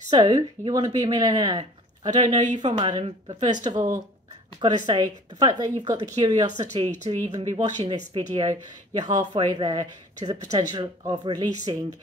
So, you want to be a millionaire. I don't know you from Adam, but first of all, I've got to say, the fact that you've got the curiosity to even be watching this video, you're halfway there to the potential of releasing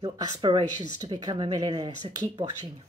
your aspirations to become a millionaire. So keep watching.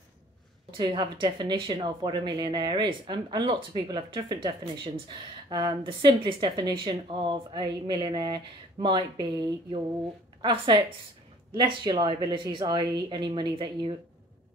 To have a definition of what a millionaire is, and, and lots of people have different definitions. Um, the simplest definition of a millionaire might be your assets less your liabilities, i.e., any money that you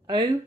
O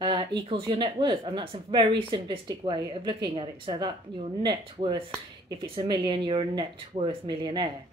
uh, equals your net worth. And that's a very simplistic way of looking at it. So that your net worth, if it's a million, you're a net worth millionaire.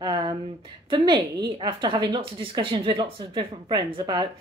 Um, for me, after having lots of discussions with lots of different friends about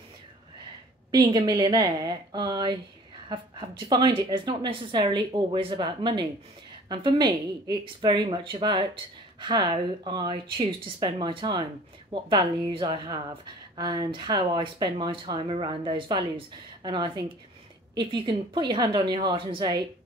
being a millionaire, I have, have defined it as not necessarily always about money. And for me, it's very much about how I choose to spend my time, what values I have, and how I spend my time around those values. And I think if you can put your hand on your heart and say,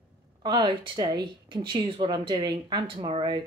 I today can choose what I'm doing and tomorrow,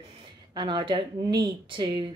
and I don't need to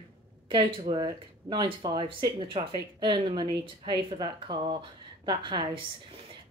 go to work nine to five, sit in the traffic, earn the money to pay for that car, that house.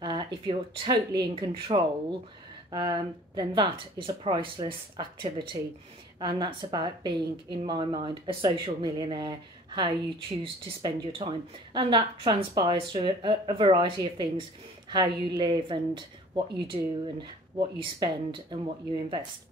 Uh, if you're totally in control, um, then that is a priceless activity. And that's about being, in my mind, a social millionaire how you choose to spend your time. And that transpires through a, a variety of things how you live and what you do and what you spend and what you invest.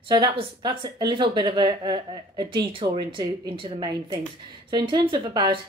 So that was that's a little bit of a, a, a detour into into the main things. So in terms of about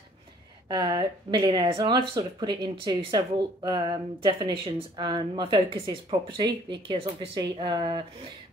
uh, millionaires, and I've sort of put it into several um, definitions, and my focus is property because obviously uh,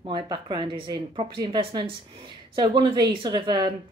my background is in property investments. So one of the sort of um,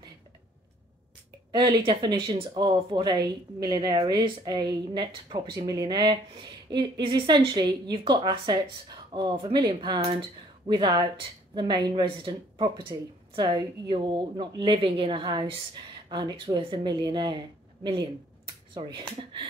early definitions of what a millionaire is, a net property millionaire, is essentially you've got assets of a million pound without the main resident property. So you're not living in a house and it's worth a millionaire, million, sorry.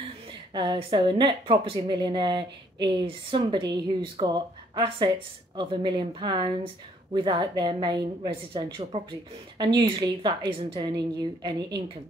uh, so a net property millionaire is somebody who's got assets of a million pounds without their main residential property. And usually that isn't earning you any income.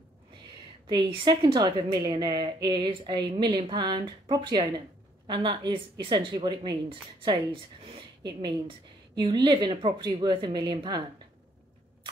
The second type of millionaire is a million pound property owner. And that is essentially what it means, says. It means you live in a property worth a million pound.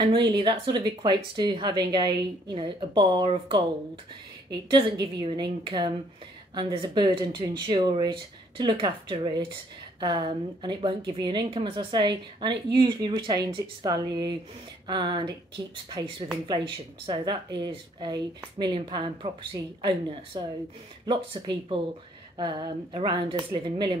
And really that sort of equates to having a, you know, a bar of gold. It doesn't give you an income and there's a burden to insure it, to look after it, um, and it won't give you an income, as I say, and it usually retains its value and it keeps pace with inflation. So that is a million pound property owner. So lots of people um, around us live in million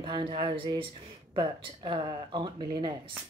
pound houses but uh, aren't millionaires.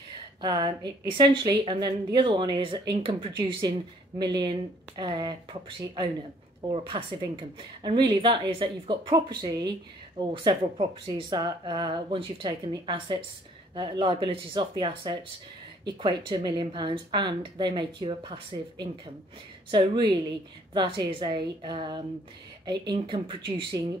Um, essentially, and then the other one is income producing millionaire property owner or a passive income. And really that is that you've got property or several properties that uh, once you've taken the assets, uh, liabilities off the assets, equate to a million pounds and they make you a passive income. So really that is a, um, a income producing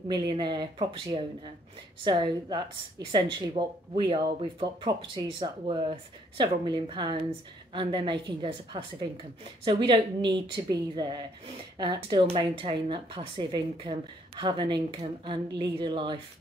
millionaire property owner. So that's essentially what we are. We've got properties that are worth several million pounds and they're making us a passive income. So we don't need to be there, uh, still maintain that passive income, have an income and lead a life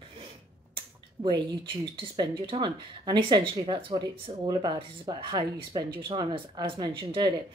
where you choose to spend your time. And essentially that's what it's all about. It's about how you spend your time as, as mentioned earlier.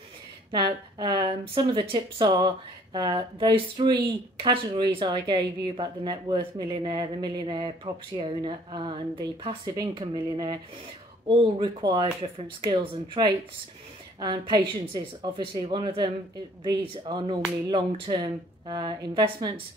Now, um, some of the tips are uh, those three categories I gave you about the net worth millionaire, the millionaire property owner and the passive income millionaire all require different skills and traits and patience is obviously one of them. These are normally long-term uh, investments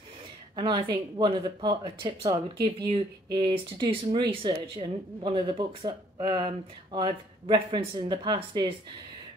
and I think one of the part, uh, tips I would give you is to do some research. And one of the books that um, I've referenced in the past is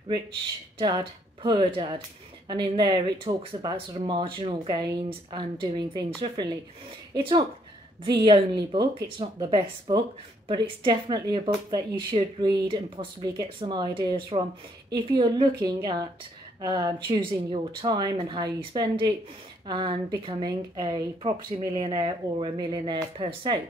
Rich Dad Poor Dad. And in there it talks about sort of marginal gains and doing things differently. It's not the only book, it's not the best book, but it's definitely a book that you should read and possibly get some ideas from. If you're looking at um, choosing your time and how you spend it and becoming a property millionaire or a millionaire per se.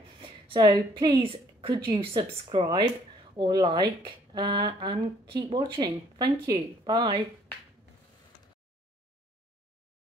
So please could you subscribe or like uh, and keep watching. Thank you. Bye.